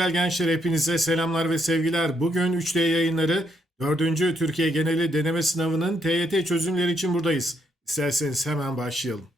Güzel gençler hepinize selamlar ve sevgiler. Bugün 3D yayınları 4. Türkiye Geneli Deneme Sınavı'nın TYT çözümleri için buradayız. İsterseniz hemen başlayalım.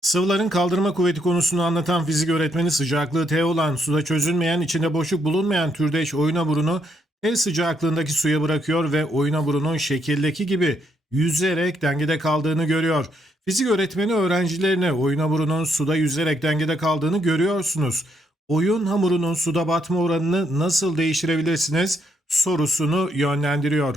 Sıvıların kaldırma kuvveti konusunu anlatan fizik öğretmeni sıcaklığı T olan, suda çözülmeyen, içinde boşluk bulunmayan türdeş oyun hamurunu T sıcaklığındaki suya bırakıyor ve oyun hamurunun şekildeki gibi yüzerek dengede kaldığını görüyor. Fizik öğretmeni öğrencilerine oyun hamurunun suda yüzerek dengede kaldığını görüyorsunuz. Oyun hamurunun suda batma oranını nasıl değiştirebilirsiniz sorusunu yönlendiriyor.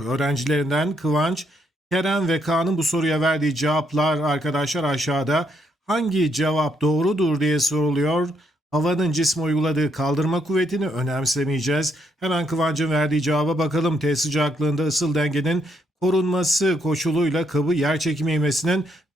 Öğrencilerinden Kıvanç, Kerem ve Kaan'ın bu soruya verdiği cevaplar arkadaşlar aşağıda. Hangi cevap doğrudur diye soruluyor. Havanın cisme uyguladığı kaldırma kuvvetini önemsemeyeceğiz. Hemen Kıvanç'ın verdiği cevaba bakalım. T sıcaklığında ısıl dengenin korunması koşuluyla kabı yer çekimi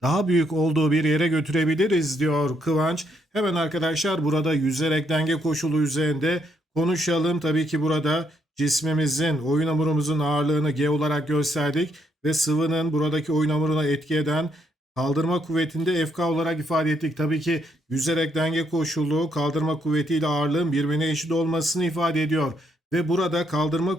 daha büyük olduğu bir yere götürebiliriz diyor Kıvanç. Hemen arkadaşlar burada yüzerek denge koşulu üzerinde konuşalım. Tabii ki burada cismimizin, oyun hamurumuzun ağırlığını G olarak gösterdik ve sıvının buradaki oyun hamuruna etki eden kaldırma kuvvetinde FK olarak ifade ettik. Tabii ki yüzerek denge koşulu kaldırma kuvvetiyle ağırlığın birbirine eşit olmasını ifade ediyor. Ve burada kaldırma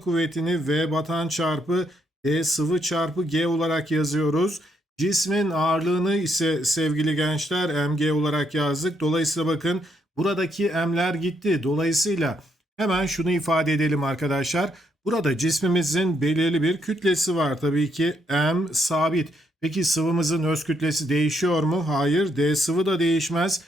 kuvvetini V batan çarpı D sıvı çarpı G olarak yazıyoruz. Cismin ağırlığını ise sevgili gençler mg olarak yazdık. Dolayısıyla bakın buradaki m'ler gitti. Dolayısıyla hemen şunu ifade edelim arkadaşlar. Burada cismimizin belirli bir kütlesi var. Tabii ki m sabit. Peki sıvımızın öz kütlesi değişiyor mu? Hayır. D sıvı da değişmez.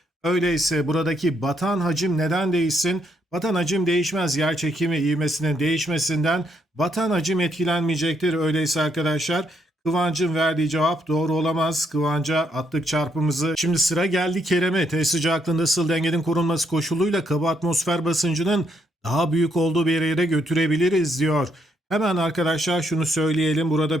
Öyleyse buradaki batan hacim neden değişsin? Batan hacim değişmez. Yer çekimi ivmesinin değişmesinden batan hacim etkilenmeyecektir. Öyleyse arkadaşlar Kıvancın verdiği cevap doğru olamaz. Kıvanca attık çarpımızı. Şimdi sıra geldi Kerem'e. T sıcaklığında ısıl dengenin korunması koşuluyla kaba atmosfer basıncının daha büyük olduğu bir yere götürebiliriz diyor. Hemen arkadaşlar şunu söyleyelim. Burada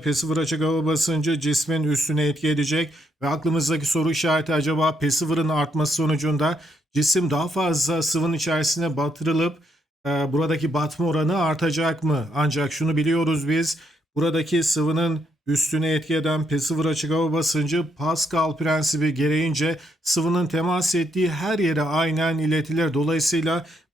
pesifir açık hava basıncı cismin üstüne etki edecek ve aklımızdaki soru işareti acaba pesifirin artması sonucunda cisim daha fazla sıvının içerisine batırılıp e, buradaki batma oranı artacak mı? Ancak şunu biliyoruz biz. Buradaki sıvının üstüne etki eden pesifir açık hava basıncı Pascal prensibi gereğince sıvının temas ettiği her yere aynen iletilir. Dolayısıyla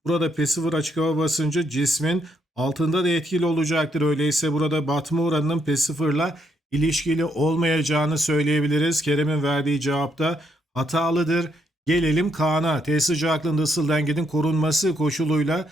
burada pesifir açık hava basıncı cismin altında da etkili olacaktır. Öyleyse burada batma oranının pesifirle ilişkili olmayacağını söyleyebiliriz. Kerem'in verdiği cevapta hatalıdır. Gelelim Kaan'a. T sıcaklığında ısıl dengenin korunması koşuluyla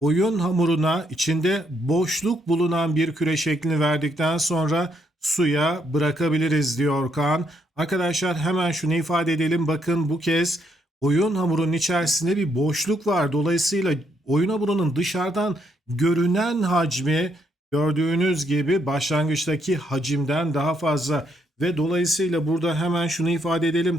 oyun hamuruna içinde boşluk bulunan bir küre şeklini verdikten sonra suya bırakabiliriz diyor Kaan. Arkadaşlar hemen şunu ifade edelim. Bakın bu kez oyun hamurunun içerisinde bir boşluk var. Dolayısıyla oyun hamurunun dışarıdan görünen hacmi gördüğünüz gibi başlangıçtaki hacimden daha fazla ve dolayısıyla burada hemen şunu ifade edelim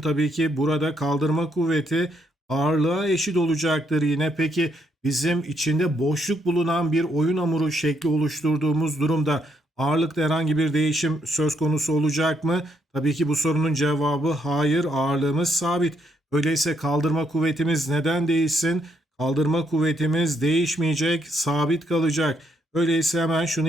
tabii ki burada kaldırma kuvveti ağırlığa eşit olacaktır yine. Peki bizim içinde boşluk bulunan bir oyun hamuru şekli oluşturduğumuz durumda ağırlıkta herhangi bir değişim söz konusu olacak mı? Tabii ki bu sorunun cevabı hayır ağırlığımız sabit. Öyleyse kaldırma kuvvetimiz neden değişsin? Kaldırma kuvvetimiz değişmeyecek, sabit kalacak. Öyleyse hemen şunu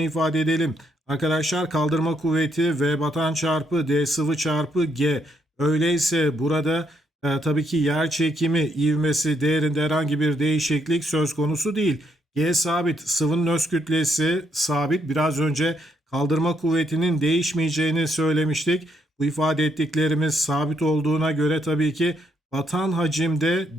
ifade edelim. Arkadaşlar kaldırma kuvveti V batan çarpı D sıvı çarpı G. Öyleyse burada e, tabii ki yer çekimi ivmesi değerinde herhangi bir değişiklik söz konusu değil. G sabit, sıvının öz kütlesi sabit. Biraz önce kaldırma kuvvetinin değişmeyeceğini söylemiştik. Bu ifade ettiklerimiz sabit olduğuna göre tabii ki batan hacimde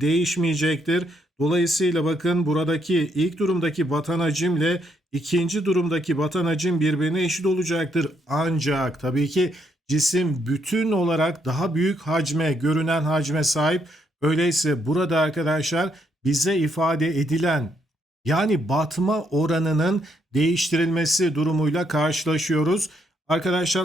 değişmeyecektir. Dolayısıyla bakın buradaki ilk durumdaki batan hacimle ikinci durumdaki batan hacim birbirine eşit olacaktır. Ancak tabii ki cisim bütün olarak daha büyük hacme, görünen hacme sahip. Öyleyse burada arkadaşlar bize ifade edilen yani batma oranının değiştirilmesi durumuyla karşılaşıyoruz. Arkadaşlar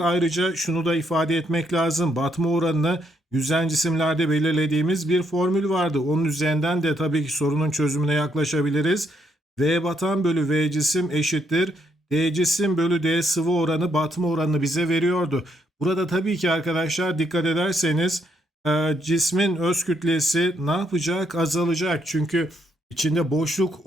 ayrıca şunu da ifade etmek lazım. Batma oranını yüzen cisimlerde belirlediğimiz bir formül vardı. Onun üzerinden de tabii ki sorunun çözümüne yaklaşabiliriz. V batan bölü V cisim eşittir. D cisim bölü D sıvı oranı batma oranını bize veriyordu. Burada tabii ki arkadaşlar dikkat ederseniz e, cismin öz kütlesi ne yapacak? Azalacak. Çünkü içinde boşluk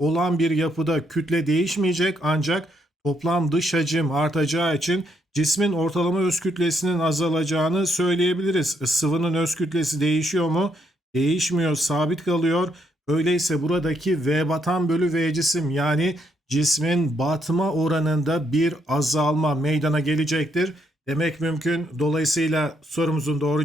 olan bir yapıda kütle değişmeyecek ancak toplam dış hacim artacağı için cismin ortalama öz kütlesinin azalacağını söyleyebiliriz. Sıvının öz kütlesi değişiyor mu? Değişmiyor, sabit kalıyor. Öyleyse buradaki V batan bölü V cisim yani cismin batma oranında bir azalma meydana gelecektir. Demek mümkün. Dolayısıyla sorumuzun doğru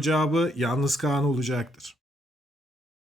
cevabı yalnız Kaan olacaktır.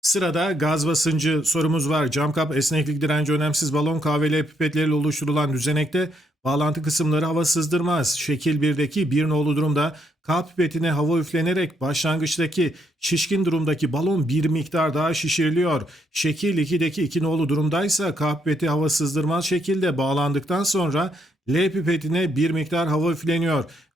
Sırada gaz basıncı sorumuz var. Cam kap, esneklik direnci önemsiz balon, kahveli pipetleriyle oluşturulan düzenekte bağlantı kısımları hava sızdırmaz. Şekil 1'deki bir nolu durumda K pipetine hava üflenerek başlangıçtaki şişkin durumdaki balon bir miktar daha şişiriliyor. Şekil 2'deki 2 nolu durumdaysa K pipeti hava sızdırmaz şekilde bağlandıktan sonra L pipetine bir miktar hava üfleniyor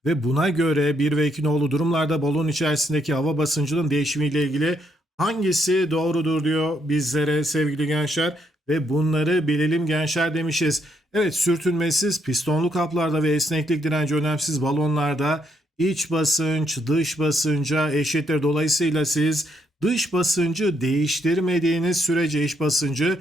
ve buna göre 1 ve 2 nolu durumlarda balon içerisindeki hava basıncının değişimiyle ilgili hangisi doğrudur diyor bizlere sevgili gençler ve bunları bilelim gençler demişiz. Evet sürtünmesiz pistonlu kaplarda ve esneklik direnci önemsiz balonlarda iç basınç dış basınca eşittir. Dolayısıyla siz dış basıncı değiştirmediğiniz sürece iç basıncı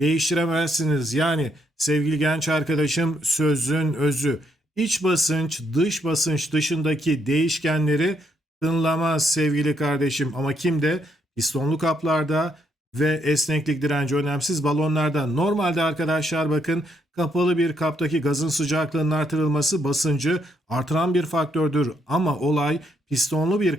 değiştiremezsiniz. Yani sevgili genç arkadaşım sözün özü. İç basınç dış basınç dışındaki değişkenleri tınlamaz sevgili kardeşim ama kimde? Pistonlu kaplarda ve esneklik direnci önemsiz balonlarda. Normalde arkadaşlar bakın kapalı bir kaptaki gazın sıcaklığının artırılması basıncı artıran bir faktördür. Ama olay pistonlu bir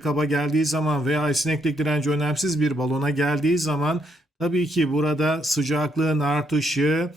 kaba geldiği zaman veya esneklik direnci önemsiz bir balona geldiği zaman tabii ki burada sıcaklığın artışı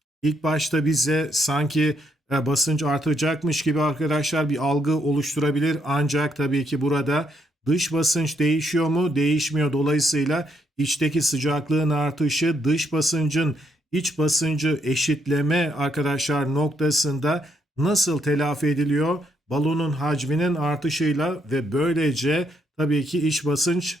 ilk başta bize sanki e, basınç artacakmış gibi arkadaşlar bir algı oluşturabilir. Ancak tabii ki burada dış basınç değişiyor mu? Değişmiyor. Dolayısıyla içteki sıcaklığın artışı dış basıncın iç basıncı eşitleme arkadaşlar noktasında nasıl telafi ediliyor? Balonun hacminin artışıyla ve böylece tabii ki iç basınç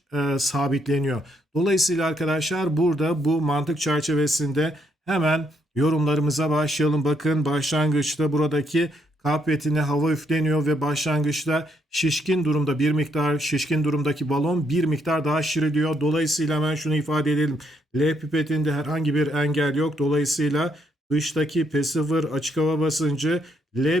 e, sabitleniyor. Dolayısıyla arkadaşlar burada bu mantık çerçevesinde hemen yorumlarımıza başlayalım. Bakın başlangıçta buradaki kapetine hava üfleniyor ve başlangıçta şişkin durumda bir miktar şişkin durumdaki balon bir miktar daha şişiriliyor. Dolayısıyla hemen şunu ifade edelim. L pipetinde herhangi bir engel yok. Dolayısıyla dıştaki P0 açık hava basıncı L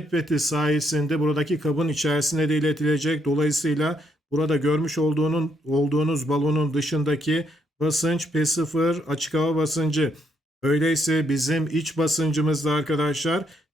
pipeti sayesinde buradaki kabın içerisine de iletilecek. Dolayısıyla burada görmüş olduğunun olduğunuz balonun dışındaki basınç P0 açık hava basıncı. Öyleyse bizim iç basıncımız da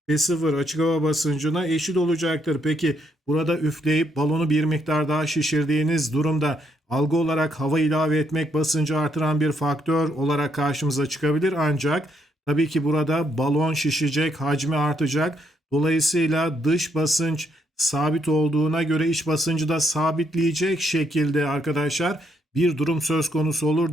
arkadaşlar P0 açık hava basıncına eşit olacaktır. Peki burada üfleyip balonu bir miktar daha şişirdiğiniz durumda algı olarak hava ilave etmek basıncı artıran bir faktör olarak karşımıza çıkabilir. Ancak tabii ki burada balon şişecek, hacmi artacak. Dolayısıyla dış basınç sabit olduğuna göre iç basıncı da sabitleyecek şekilde arkadaşlar bir durum söz konusu olur.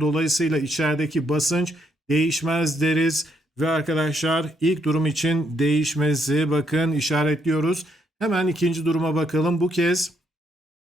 Dolayısıyla içerideki basınç değişmez deriz. Ve arkadaşlar ilk durum için değişmezi bakın işaretliyoruz. Hemen ikinci duruma bakalım. Bu kez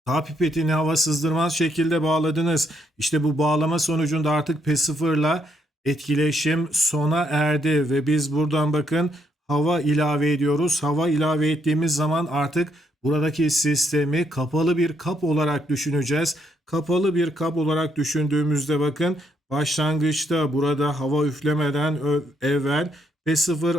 K pipetini hava sızdırmaz şekilde bağladınız. İşte bu bağlama sonucunda artık P0 ile etkileşim sona erdi ve biz buradan bakın hava ilave ediyoruz. Hava ilave ettiğimiz zaman artık buradaki sistemi kapalı bir kap olarak düşüneceğiz. Kapalı bir kap olarak düşündüğümüzde bakın Başlangıçta burada hava üflemeden evvel P0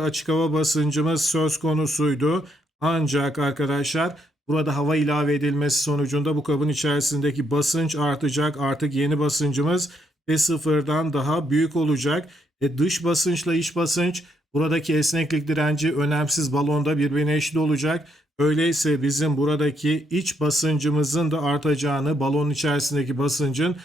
açık hava basıncımız söz konusuydu. Ancak arkadaşlar burada hava ilave edilmesi sonucunda bu kabın içerisindeki basınç artacak. Artık yeni basıncımız P0'dan daha büyük olacak. E dış basınçla iç basınç buradaki esneklik direnci önemsiz balonda birbirine eşit olacak. Öyleyse bizim buradaki iç basıncımızın da artacağını, balonun içerisindeki basıncın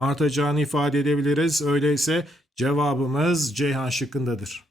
artacağını ifade edebiliriz. Öyleyse cevabımız Ceyhan şıkkındadır.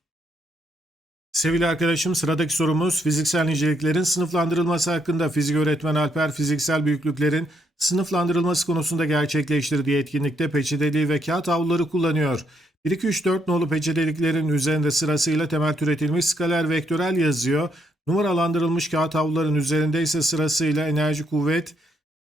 Sevgili arkadaşım sıradaki sorumuz fiziksel niceliklerin sınıflandırılması hakkında fizik öğretmen Alper fiziksel büyüklüklerin sınıflandırılması konusunda gerçekleştirdiği etkinlikte peçeteli ve kağıt havluları kullanıyor. 1, 2, 3, 4 nolu peçeteliklerin üzerinde sırasıyla temel türetilmiş skaler vektörel yazıyor. Numaralandırılmış kağıt havluların üzerinde ise sırasıyla enerji, kuvvet,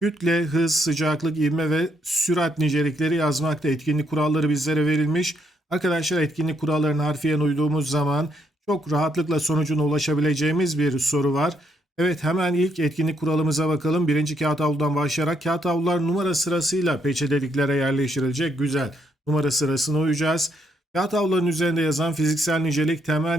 Kütle, hız, sıcaklık, ivme ve sürat nicelikleri yazmakta. Etkinlik kuralları bizlere verilmiş. Arkadaşlar etkinlik kurallarını harfiyen uyduğumuz zaman çok rahatlıkla sonucuna ulaşabileceğimiz bir soru var. Evet hemen ilk etkinlik kuralımıza bakalım. Birinci kağıt havludan başlayarak kağıt havlular numara sırasıyla peçeteliklere yerleştirilecek. Güzel. Numara sırasına uyacağız. Kağıt havluların üzerinde yazan fiziksel nicelik, temel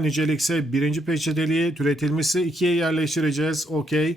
nicelikse birinci peçeteliğe, türetilmişse ikiye yerleştireceğiz. Okey.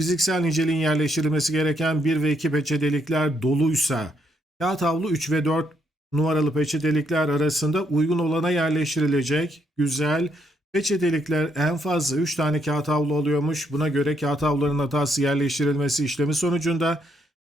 Fiziksel niceliğin yerleştirilmesi gereken 1 ve 2 peçetelikler doluysa kağıt havlu 3 ve 4 numaralı peçetelikler arasında uygun olana yerleştirilecek. Güzel. Peçetelikler en fazla 3 tane kağıt havlu oluyormuş. Buna göre kağıt havluların hatası yerleştirilmesi işlemi sonucunda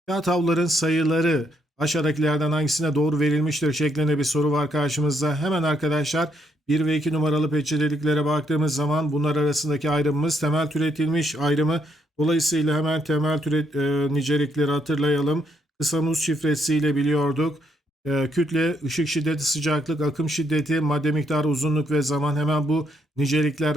kağıt havluların sayıları aşağıdakilerden hangisine doğru verilmiştir şeklinde bir soru var karşımızda. Hemen arkadaşlar 1 ve 2 numaralı peçeteliklere baktığımız zaman bunlar arasındaki ayrımımız temel türetilmiş ayrımı. Dolayısıyla hemen temel türet, e, nicelikleri hatırlayalım. Kısa muz şifresiyle biliyorduk. E, kütle, ışık şiddeti, sıcaklık, akım şiddeti, madde miktarı, uzunluk ve zaman hemen bu nicelikler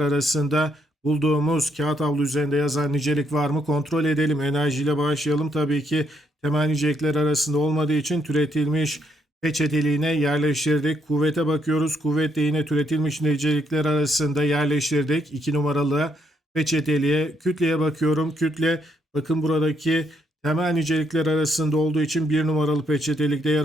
arasında bulduğumuz kağıt havlu üzerinde yazan nicelik var mı kontrol edelim. Enerjiyle başlayalım. Tabii ki temel nicelikler arasında olmadığı için türetilmiş peçeteliğine yerleştirdik. Kuvvete bakıyoruz. Kuvvet yine türetilmiş nicelikler arasında yerleştirdik. 2 numaralı peçeteliğe. Kütleye bakıyorum. Kütle bakın buradaki temel nicelikler arasında olduğu için 1 numaralı peçetelikte yer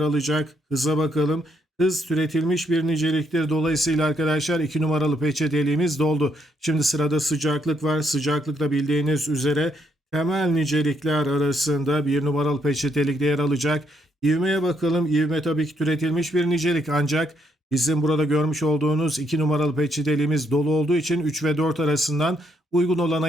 alacak. Hıza bakalım. Hız türetilmiş bir niceliktir. Dolayısıyla arkadaşlar 2 numaralı peçeteliğimiz doldu. Şimdi sırada sıcaklık var. Sıcaklık da bildiğiniz üzere temel nicelikler arasında bir numaralı peçetelikte yer alacak. İvmeye bakalım. İvme tabii ki türetilmiş bir nicelik ancak bizim burada görmüş olduğunuz 2 numaralı peçeteliğimiz dolu olduğu için 3 ve 4 arasından uygun olana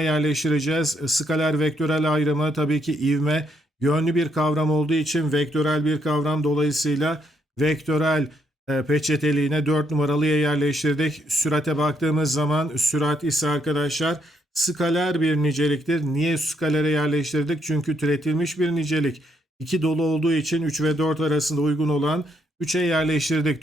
yerleştireceğiz. Skaler vektörel ayrımı tabii ki ivme yönlü bir kavram olduğu için vektörel bir kavram dolayısıyla vektörel e, peçeteliğine 4 numaralıya yerleştirdik. Sürate baktığımız zaman sürat ise arkadaşlar skaler bir niceliktir. Niye skalere yerleştirdik? Çünkü türetilmiş bir nicelik. 2 dolu olduğu için 3 ve 4 arasında uygun olan 3'e yerleştirdik.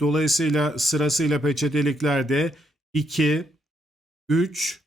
Dolayısıyla sırasıyla peçeteliklerde 2, 3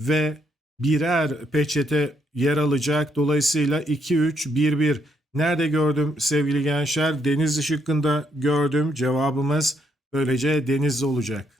ve birer peçete yer alacak. Dolayısıyla 2, 3, 1, 1. Nerede gördüm sevgili gençler? Denizli şıkkında gördüm. Cevabımız böylece denizli olacak.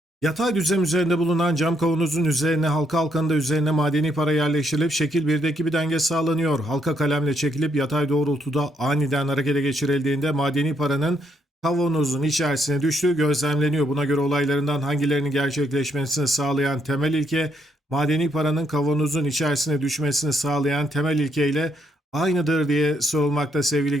Yatay düzlem üzerinde bulunan cam kavanozun üzerine halka halkanın da üzerine madeni para yerleştirilip şekil 1'deki bir denge sağlanıyor. Halka kalemle çekilip yatay doğrultuda aniden harekete geçirildiğinde madeni paranın kavanozun içerisine düştüğü gözlemleniyor. Buna göre olaylarından hangilerinin gerçekleşmesini sağlayan temel ilke madeni paranın kavanozun içerisine düşmesini sağlayan temel ilke ile aynıdır diye sorulmakta sevgili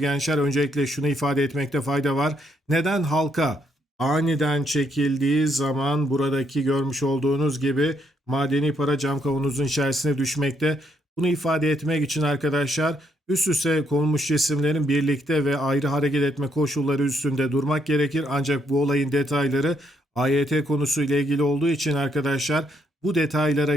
gençler. Öncelikle şunu ifade etmekte fayda var. Neden halka aniden çekildiği zaman buradaki görmüş olduğunuz gibi madeni para cam kavanozun içerisine düşmekte. Bunu ifade etmek için arkadaşlar üst üste konulmuş cisimlerin birlikte ve ayrı hareket etme koşulları üstünde durmak gerekir. Ancak bu olayın detayları AYT konusu ile ilgili olduğu için arkadaşlar bu detaylara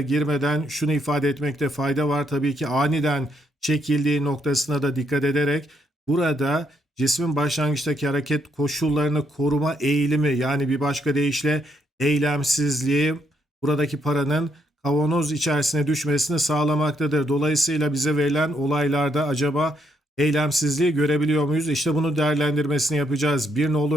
girmeden şunu ifade etmekte fayda var. Tabii ki aniden çekildiği noktasına da dikkat ederek burada cismin başlangıçtaki hareket koşullarını koruma eğilimi yani bir başka deyişle eylemsizliği buradaki paranın kavanoz içerisine düşmesini sağlamaktadır. Dolayısıyla bize verilen olaylarda acaba eylemsizliği görebiliyor muyuz? İşte bunu değerlendirmesini yapacağız. Bir nolu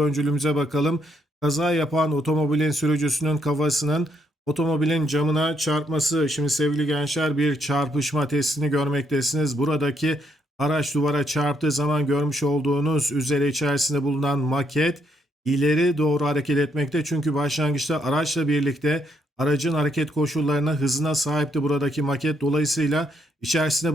öncülümüze bakalım. Kaza yapan otomobilin sürücüsünün kafasının otomobilin camına çarpması. Şimdi sevgili gençler bir çarpışma testini görmektesiniz. Buradaki araç duvara çarptığı zaman görmüş olduğunuz üzeri içerisinde bulunan maket ileri doğru hareket etmekte. Çünkü başlangıçta araçla birlikte aracın hareket koşullarına hızına sahipti buradaki maket. Dolayısıyla içerisinde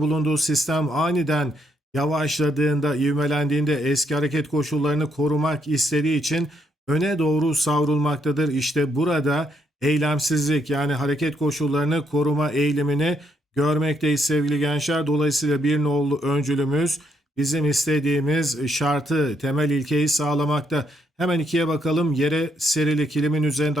bulunduğu sistem aniden yavaşladığında, ivmelendiğinde eski hareket koşullarını korumak istediği için öne doğru savrulmaktadır. İşte burada eylemsizlik yani hareket koşullarını koruma eğilimini görmekteyiz sevgili gençler. Dolayısıyla bir nolu öncülümüz bizim istediğimiz şartı, temel ilkeyi sağlamakta. Hemen ikiye bakalım. Yere serili kilimin üzerinde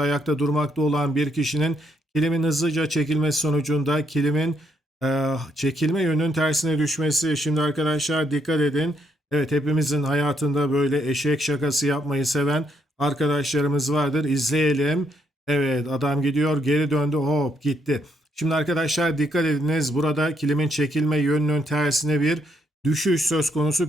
ayakta durmakta olan bir kişinin kilimin hızlıca çekilmesi sonucunda kilimin e, çekilme yönünün tersine düşmesi. Şimdi arkadaşlar dikkat edin. Evet hepimizin hayatında böyle eşek şakası yapmayı seven arkadaşlarımız vardır. İzleyelim. Evet adam gidiyor geri döndü hop gitti. Şimdi arkadaşlar dikkat ediniz burada kilimin çekilme yönünün tersine bir düşüş söz konusu.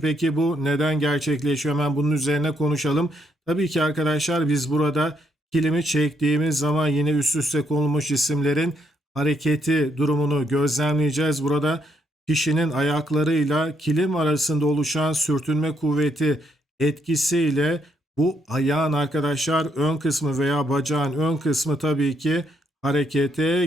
Peki bu neden gerçekleşiyor? Hemen bunun üzerine konuşalım. Tabii ki arkadaşlar biz burada kilimi çektiğimiz zaman yine üst üste konulmuş cisimlerin hareketi durumunu gözlemleyeceğiz. Burada kişinin ayaklarıyla kilim arasında oluşan sürtünme kuvveti etkisiyle bu ayağın arkadaşlar ön kısmı veya bacağın ön kısmı tabii ki harekete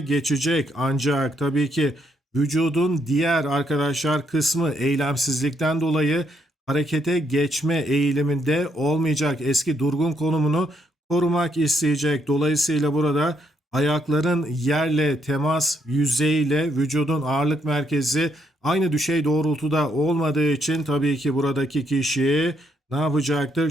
geçecek. Ancak tabii ki vücudun diğer arkadaşlar kısmı eylemsizlikten dolayı harekete geçme eğiliminde olmayacak. Eski durgun konumunu korumak isteyecek. Dolayısıyla burada ayakların yerle temas yüzeyiyle vücudun ağırlık merkezi aynı düşey doğrultuda olmadığı için tabii ki buradaki kişi ne yapacaktır?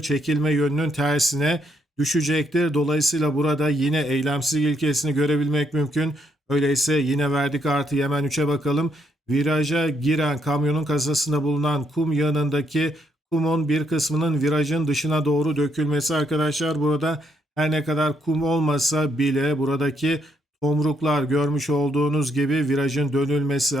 Çekilme yönünün tersine düşecektir. Dolayısıyla burada yine eylemsiz ilkesini görebilmek mümkün. Öyleyse yine verdik artı hemen 3'e bakalım. Viraja giren kamyonun kasasında bulunan kum yanındaki kumun bir kısmının virajın dışına doğru dökülmesi arkadaşlar burada her ne kadar kum olmasa bile buradaki tomruklar görmüş olduğunuz gibi virajın dönülmesi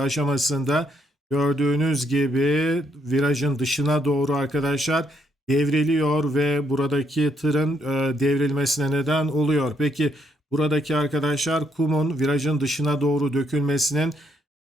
aşamasında gördüğünüz gibi virajın dışına doğru arkadaşlar devriliyor ve buradaki tırın e, devrilmesine neden oluyor. Peki buradaki arkadaşlar kumun virajın dışına doğru dökülmesinin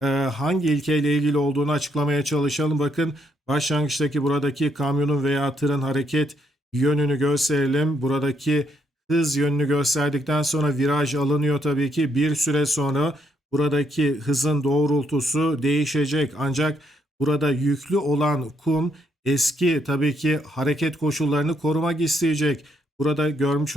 e, hangi ilkeyle ilgili olduğunu açıklamaya çalışalım. Bakın başlangıçtaki buradaki kamyonun veya tırın hareket yönünü gösterelim. Buradaki hız yönünü gösterdikten sonra viraj alınıyor tabii ki. Bir süre sonra buradaki hızın doğrultusu değişecek. Ancak burada yüklü olan kum eski tabii ki hareket koşullarını korumak isteyecek. Burada görmüş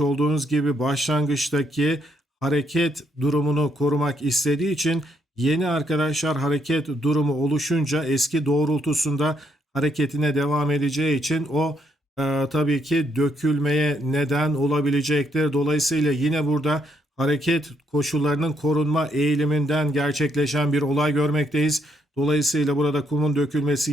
olduğunuz gibi başlangıçtaki hareket durumunu korumak istediği için yeni arkadaşlar hareket durumu oluşunca eski doğrultusunda hareketine devam edeceği için o e, tabii ki dökülmeye neden olabilecektir. Dolayısıyla yine burada hareket koşullarının korunma eğiliminden gerçekleşen bir olay görmekteyiz. Dolayısıyla burada kumun dökülmesi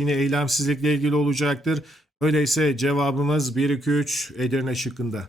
yine eylemsizlikle ilgili olacaktır. Öyleyse cevabımız 1, 2, 3 Edirne şıkkında.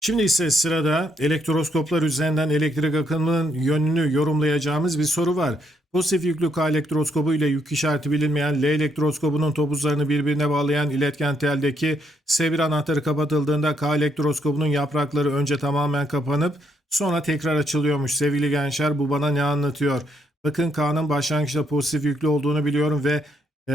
Şimdi ise sırada elektroskoplar üzerinden elektrik akımının yönünü yorumlayacağımız bir soru var. Pozitif yüklü K elektroskobu ile yük işareti bilinmeyen L elektroskobunun topuzlarını birbirine bağlayan iletken teldeki S1 anahtarı kapatıldığında K elektroskobunun yaprakları önce tamamen kapanıp sonra tekrar açılıyormuş. Sevgili gençler bu bana ne anlatıyor? Bakın K'nın başlangıçta pozitif yüklü olduğunu biliyorum ve e,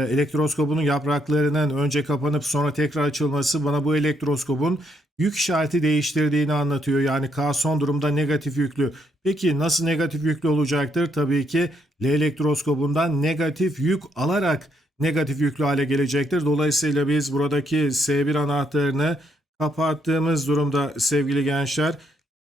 elektroskobunun yapraklarının önce kapanıp sonra tekrar açılması bana bu elektroskobun yük işareti değiştirdiğini anlatıyor. Yani K son durumda negatif yüklü. Peki nasıl negatif yüklü olacaktır? Tabii ki L elektroskobundan negatif yük alarak negatif yüklü hale gelecektir. Dolayısıyla biz buradaki S1 anahtarını kapattığımız durumda sevgili gençler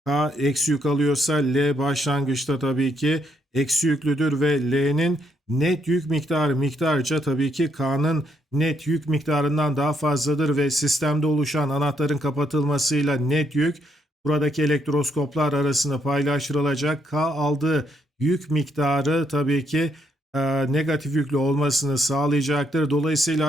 K eksi yük alıyorsa L başlangıçta tabii ki eksi yüklüdür ve L'nin net yük miktarı miktarca tabii ki K'nın net yük miktarından daha fazladır ve sistemde oluşan anahtarın kapatılmasıyla net yük buradaki elektroskoplar arasında paylaştırılacak. K aldığı yük miktarı tabii ki e, negatif yüklü olmasını sağlayacaktır. Dolayısıyla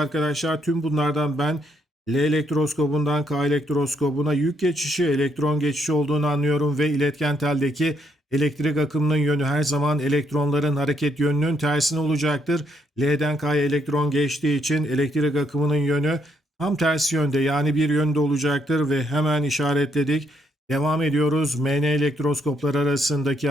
arkadaşlar tüm bunlardan ben L elektroskobundan K elektroskobuna yük geçişi, elektron geçişi olduğunu anlıyorum ve iletken teldeki elektrik akımının yönü her zaman elektronların hareket yönünün tersine olacaktır. L'den K'ya elektron geçtiği için elektrik akımının yönü tam tersi yönde yani bir yönde olacaktır ve hemen işaretledik. Devam ediyoruz MN elektroskoplar arasındaki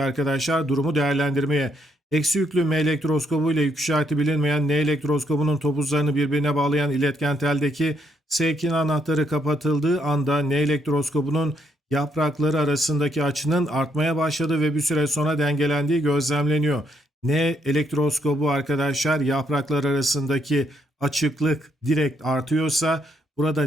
arkadaşlar durumu değerlendirmeye. Eksi yüklü M elektroskobu ile yük işareti bilinmeyen N elektroskobunun topuzlarını birbirine bağlayan iletken teldeki S2 anahtarı kapatıldığı anda N elektroskobunun yaprakları arasındaki açının artmaya başladı ve bir süre sonra dengelendiği gözlemleniyor. N elektroskobu arkadaşlar yapraklar arasındaki açıklık direkt artıyorsa burada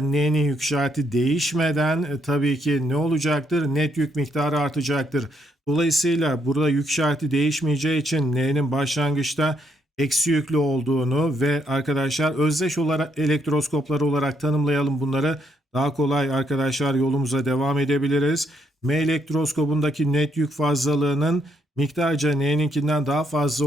N'nin yük işareti değişmeden e, tabii ki ne olacaktır? Net yük miktarı artacaktır. Dolayısıyla burada yük işareti değişmeyeceği için N'nin başlangıçta eksi yüklü olduğunu ve arkadaşlar özdeş olarak elektroskopları olarak tanımlayalım bunları. Daha kolay arkadaşlar yolumuza devam edebiliriz. M elektroskobundaki net yük fazlalığının miktarca N'ninkinden daha fazla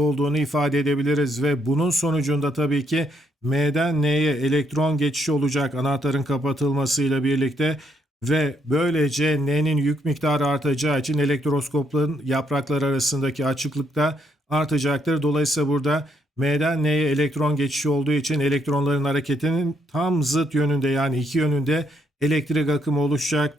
olduğunu ifade edebiliriz ve bunun sonucunda tabii ki M'den N'ye elektron geçişi olacak anahtarın kapatılmasıyla birlikte ve böylece N'nin yük miktarı artacağı için elektroskopların yapraklar arasındaki açıklık da artacaktır. Dolayısıyla burada M'den N'ye elektron geçişi olduğu için elektronların hareketinin tam zıt yönünde yani iki yönünde elektrik akımı oluşacak.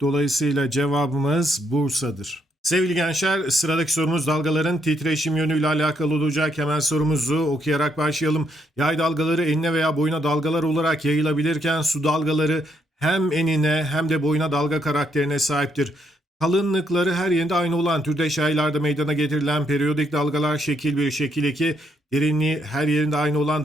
Dolayısıyla cevabımız Bursa'dır. Sevgili gençler sıradaki sorumuz dalgaların titreşim yönüyle alakalı olacak. Hemen sorumuzu okuyarak başlayalım. Yay dalgaları enine veya boyuna dalgalar olarak yayılabilirken su dalgaları hem enine hem de boyuna dalga karakterine sahiptir. Kalınlıkları her yerinde aynı olan türdeş yaylarda meydana getirilen periyodik dalgalar şekil 1, şekil 2, derinliği her yerinde aynı olan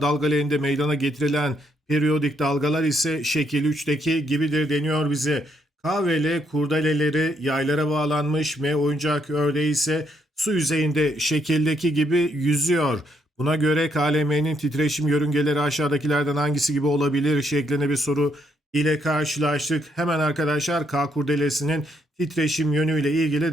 dalgalarında meydana getirilen periyodik dalgalar ise şekil 3'teki gibidir deniyor bize. K ve L kurdeleleri yaylara bağlanmış, M oyuncak ördeği ise su yüzeyinde şekildeki gibi yüzüyor. Buna göre KLM'nin titreşim yörüngeleri aşağıdakilerden hangisi gibi olabilir şeklinde bir soru ile karşılaştık. Hemen arkadaşlar K kurdelesinin titreşim yönüyle ilgili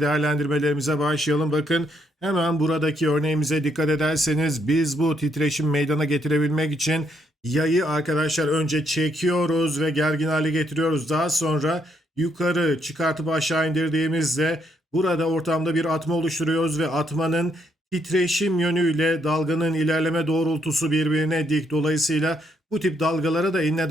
değerlendirmelerimize başlayalım. Bakın hemen buradaki örneğimize dikkat ederseniz biz bu titreşim meydana getirebilmek için yayı arkadaşlar önce çekiyoruz ve gergin hale getiriyoruz. Daha sonra yukarı çıkartıp aşağı indirdiğimizde burada ortamda bir atma oluşturuyoruz ve atmanın titreşim yönüyle dalganın ilerleme doğrultusu birbirine dik. Dolayısıyla bu tip dalgalara da inne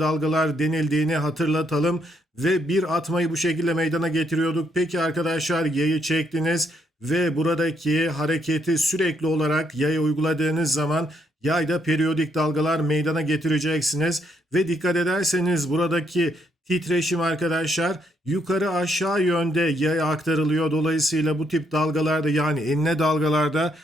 dalgalar denildiğini hatırlatalım ve bir atmayı bu şekilde meydana getiriyorduk. Peki arkadaşlar yayı çektiniz ve buradaki hareketi sürekli olarak yaya uyguladığınız zaman yayda periyodik dalgalar meydana getireceksiniz ve dikkat ederseniz buradaki titreşim arkadaşlar yukarı aşağı yönde yaya aktarılıyor. Dolayısıyla bu tip dalgalarda yani enine dalgalarda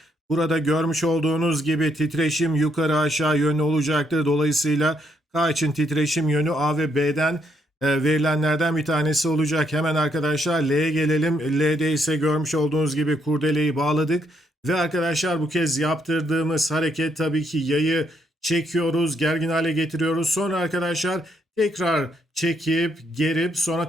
burada görmüş olduğunuz gibi titreşim yukarı aşağı yönlü olacaktır. Dolayısıyla K için titreşim yönü A ve B'den e, verilenlerden bir tanesi olacak. Hemen arkadaşlar L'ye gelelim. L'de ise görmüş olduğunuz gibi kurdeleyi bağladık. Ve arkadaşlar bu kez yaptırdığımız hareket tabii ki yayı çekiyoruz, gergin hale getiriyoruz. Sonra arkadaşlar tekrar çekip gerip sonra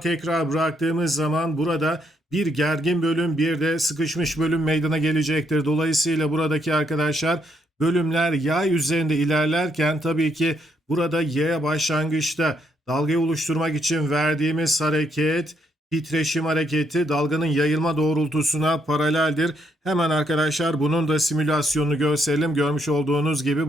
tekrar bıraktığımız zaman burada bir gergin bölüm bir de sıkışmış bölüm meydana gelecektir. Dolayısıyla buradaki arkadaşlar bölümler yay üzerinde ilerlerken tabii ki burada yaya başlangıçta dalgayı oluşturmak için verdiğimiz hareket titreşim hareketi dalganın yayılma doğrultusuna paraleldir. Hemen arkadaşlar bunun da simülasyonunu gösterelim. Görmüş olduğunuz gibi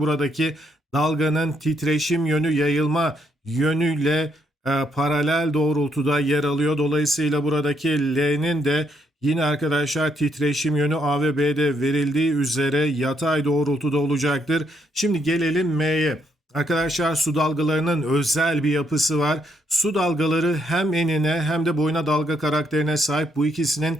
buradaki dalganın titreşim yönü yayılma yönüyle e, paralel doğrultuda yer alıyor. Dolayısıyla buradaki L'nin de yine arkadaşlar titreşim yönü A ve B'de verildiği üzere yatay doğrultuda olacaktır. Şimdi gelelim M'ye. Arkadaşlar su dalgalarının özel bir yapısı var. Su dalgaları hem enine hem de boyuna dalga karakterine sahip bu ikisinin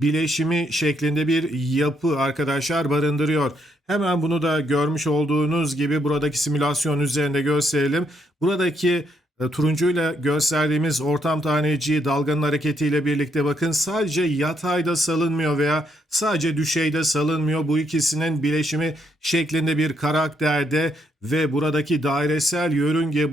bileşimi şeklinde bir yapı arkadaşlar barındırıyor. Hemen bunu da görmüş olduğunuz gibi buradaki simülasyon üzerinde gösterelim. Buradaki turuncuyla gösterdiğimiz ortam taneciği dalganın hareketiyle birlikte bakın sadece yatayda salınmıyor veya sadece düşeyde salınmıyor. Bu ikisinin bileşimi şeklinde bir karakterde ve buradaki dairesel yörünge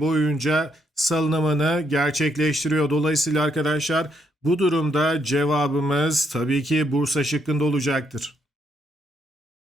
boyunca salınımını gerçekleştiriyor. Dolayısıyla arkadaşlar bu durumda cevabımız tabii ki Bursa şıkkında olacaktır.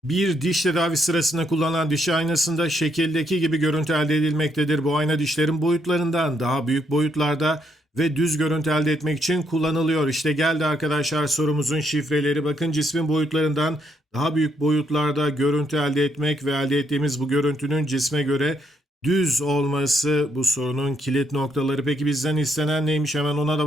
Bir diş tedavi sırasında kullanılan diş aynasında şekildeki gibi görüntü elde edilmektedir. Bu ayna dişlerin boyutlarından daha büyük boyutlarda ve düz görüntü elde etmek için kullanılıyor. İşte geldi arkadaşlar sorumuzun şifreleri. Bakın cismin boyutlarından daha büyük boyutlarda görüntü elde etmek ve elde ettiğimiz bu görüntünün cisme göre düz olması bu sorunun kilit noktaları. Peki bizden istenen neymiş hemen ona da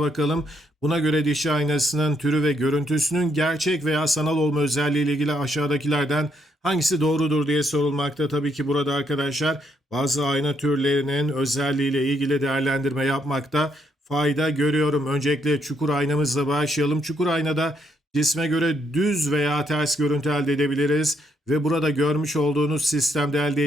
bakalım. Buna göre dişi aynasının türü ve görüntüsünün gerçek veya sanal olma özelliği ile ilgili aşağıdakilerden hangisi doğrudur diye sorulmakta. Tabii ki burada arkadaşlar bazı ayna türlerinin özelliğiyle ilgili değerlendirme yapmakta fayda görüyorum. Öncelikle çukur aynamızla başlayalım. Çukur aynada cisme göre düz veya ters görüntü elde edebiliriz ve burada görmüş olduğunuz sistemde elde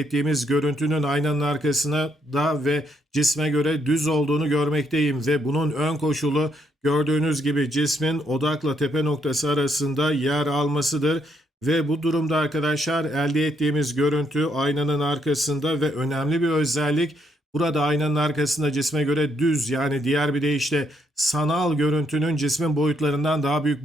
ettiğimiz görüntünün aynanın arkasına da ve cisme göre düz olduğunu görmekteyim ve bunun ön koşulu gördüğünüz gibi cismin odakla tepe noktası arasında yer almasıdır. Ve bu durumda arkadaşlar elde ettiğimiz görüntü aynanın arkasında ve önemli bir özellik burada aynanın arkasında cisme göre düz yani diğer bir deyişle sanal görüntünün cismin boyutlarından daha büyük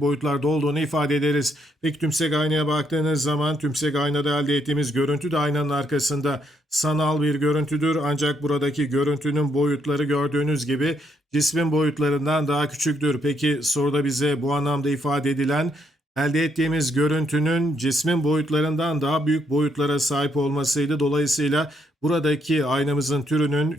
boyutlarda olduğunu ifade ederiz. Peki tümsek aynaya baktığınız zaman tümsek aynada elde ettiğimiz görüntü de aynanın arkasında sanal bir görüntüdür. Ancak buradaki görüntünün boyutları gördüğünüz gibi cismin boyutlarından daha küçüktür. Peki soruda bize bu anlamda ifade edilen elde ettiğimiz görüntünün cismin boyutlarından daha büyük boyutlara sahip olmasıydı. Dolayısıyla buradaki aynamızın türünün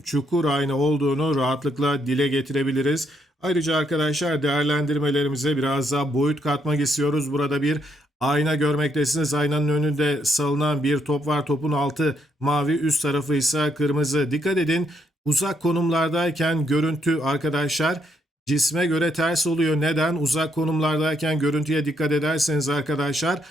çukur ayna olduğunu rahatlıkla dile getirebiliriz. Ayrıca arkadaşlar değerlendirmelerimize biraz daha boyut katmak istiyoruz. Burada bir ayna görmektesiniz. Aynanın önünde salınan bir top var. Topun altı mavi, üst tarafı ise kırmızı. Dikkat edin uzak konumlardayken görüntü arkadaşlar cisme göre ters oluyor. Neden? Uzak konumlardayken görüntüye dikkat ederseniz arkadaşlar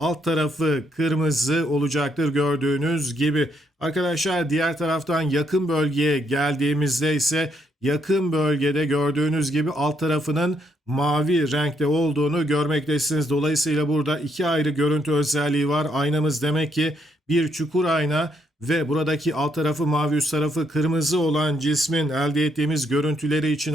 alt tarafı kırmızı olacaktır gördüğünüz gibi. Arkadaşlar diğer taraftan yakın bölgeye geldiğimizde ise yakın bölgede gördüğünüz gibi alt tarafının mavi renkte olduğunu görmektesiniz. Dolayısıyla burada iki ayrı görüntü özelliği var. Aynamız demek ki bir çukur ayna ve buradaki alt tarafı mavi üst tarafı kırmızı olan cismin elde ettiğimiz görüntüleri için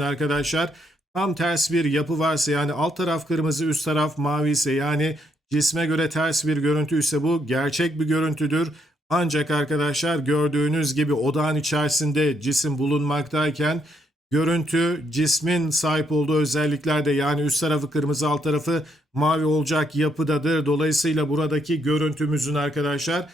arkadaşlar tam ters bir yapı varsa yani alt taraf kırmızı üst taraf mavi ise yani cisme göre ters bir görüntü ise bu gerçek bir görüntüdür. Ancak arkadaşlar gördüğünüz gibi odağın içerisinde cisim bulunmaktayken görüntü cismin sahip olduğu özelliklerde yani üst tarafı kırmızı alt tarafı mavi olacak yapıdadır. Dolayısıyla buradaki görüntümüzün arkadaşlar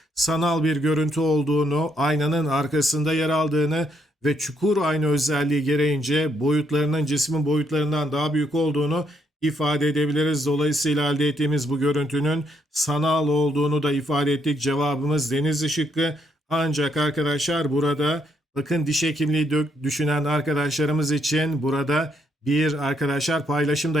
sanal bir görüntü olduğunu, aynanın arkasında yer aldığını ve çukur ayna özelliği gereğince boyutlarının cismin boyutlarından daha büyük olduğunu ifade edebiliriz. Dolayısıyla elde ettiğimiz bu görüntünün sanal olduğunu da ifade ettik. Cevabımız deniz şıkkı. Ancak arkadaşlar burada bakın diş hekimliği düşünen arkadaşlarımız için burada bir arkadaşlar paylaşım da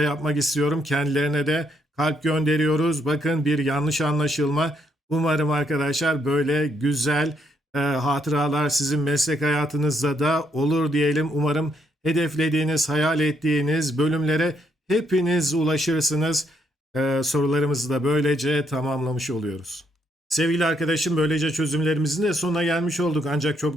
yapmak istiyorum. Kendilerine de kalp gönderiyoruz. Bakın bir yanlış anlaşılma. Umarım arkadaşlar böyle güzel e, hatıralar sizin meslek hayatınızda da olur diyelim. Umarım hedeflediğiniz, hayal ettiğiniz bölümlere hepiniz ulaşırsınız. E, sorularımızı da böylece tamamlamış oluyoruz. Sevgili arkadaşım böylece çözümlerimizin de sonuna gelmiş olduk. Ancak çok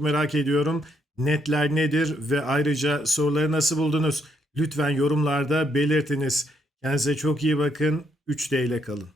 merak ediyorum netler nedir ve ayrıca soruları nasıl buldunuz? Lütfen yorumlarda belirtiniz. Kendinize çok iyi bakın. 3D ile kalın.